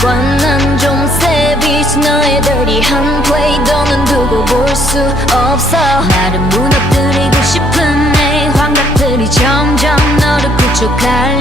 두고 난좀 세비지 너의 dirty 한 play 더는 두고 볼 수 없어. 나를 무너뜨리고 싶은 내 환각들이 점점 너를 구축할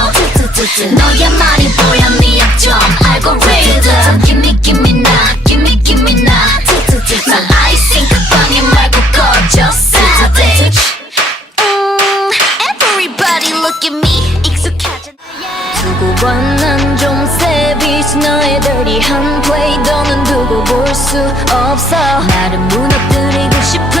두고 봐난좀 세비지 너의 dirty 한 play. 더는 두고 볼 수 없어. 나를 무너뜨리고 싶은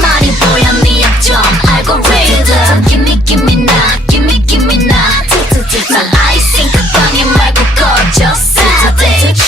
말이 보여 네 약점. 알고리즘. Get me, get me now, get me, get me now. 뚜뚜뚜뚜. 난 아이싱 그 방에 말고 꺼져. Savage.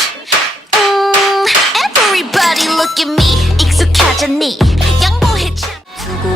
음, Everybody look at me. 익숙하잖니.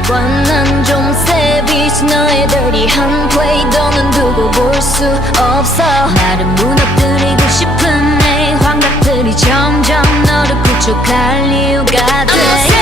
봐난좀 세비지 너의 dirty 한 play. 더는 두고 볼 수 없어. 나를 무너뜨리고 싶은 내 환각들이 점점 너를 구축할 이유가 돼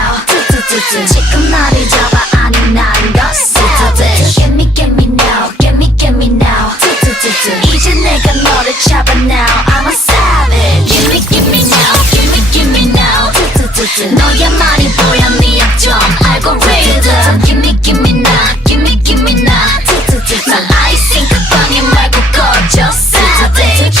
이제 내가 너를 잡아 now. I'm a savage. Get me, get me now, get me, get me now. 뚜뚜뚜뚜. 너의 말이 보여 네 약점 알고리즘. Get me, get me now, get me, get me now. 뚜뚜뚜뚜. 난 아이싱 그 방에 말고 꺼져 savage.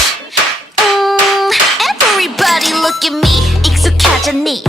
음, Everybody look at me 익숙하잖니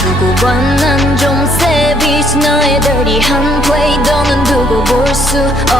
두고 봐난좀 세비지 너의 dirty 한 play 더는 두고 볼 수 없어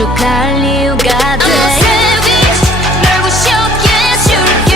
구축할 이유가 돼 I'm a savage 널 부셔게 해줄게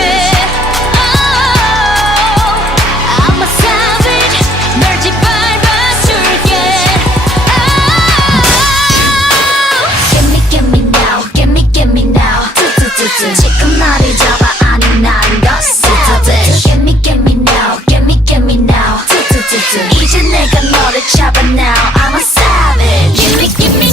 oh, I'm a savage 널 짓밟아 줄게 oh. Get me, get me now, get me, get me now. 뚜뚜뚜뚜. 지금 나를 잡아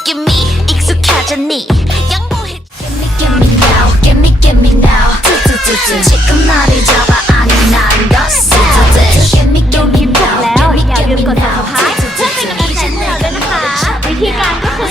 look at me 익숙하잖니 양보해 Get me get me now get me get me now 뚜뚜뚜뚜 지금 나를 잡아 아니 난더 savage Get me get me now แล้ว get me อย่า get ลืม me กด now subscribe เพื่อเป็นกำลังใจให้เราด้วยนะคะ วิธีการก็คือ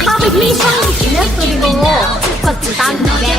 เข้าไปที่ช่องเลือกสตูดิโอกดติดตามสีแดง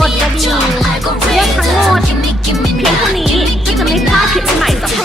กดกระดิ่งเลือกทั้งหมด เพียงเท่านี้ ก